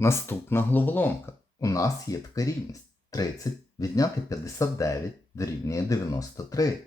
Наступна головоломка. У нас є така рівність. 30 відняти 59 дорівнює 93.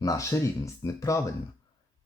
Наша рівність неправильна.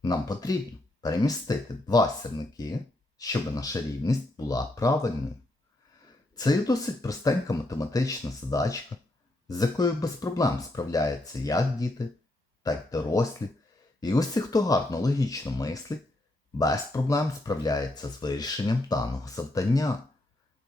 Нам потрібно перемістити два сірники, щоб наша рівність була правильною. Це є досить простенька математична задачка, з якою без проблем справляються як діти, так і дорослі. І усі, хто гарно логічно мислить, без проблем справляється з вирішенням даного завдання.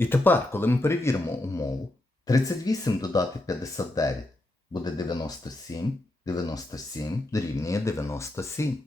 І тепер, коли ми перевіримо умову, 38 додати 59 буде 97, 97 дорівнює 97.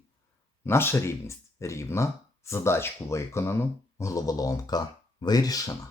Наша рівність рівна, задачку виконано, головоломка вирішена.